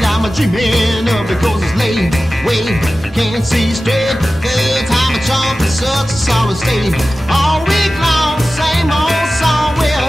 I'm a dreaming of because it's late. Wait, can't see straight. Third time I jump in such a sorry state. All week long, same old song. Well,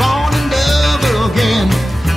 born in love again.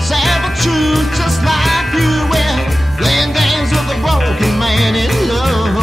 Sad but true, just like you. Well, playing games with a broken man in love.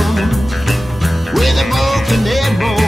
With a broken arrow.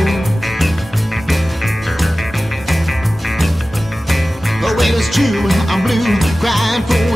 But when it's true, I'm blue, crying for.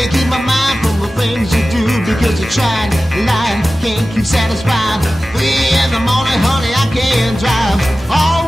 Can't keep my mind from the things you do because you tried, lied, can't keep satisfied. Three in the morning, honey, I can't drive. All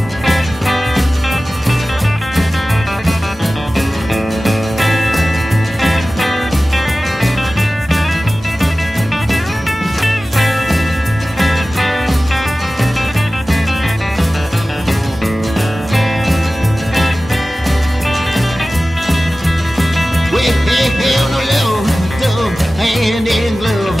hand glove.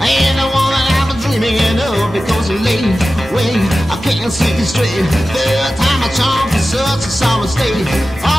Ain't the that I've been dreaming of because late. Wait, I can't see straight. Third time I charm for such a sorry state.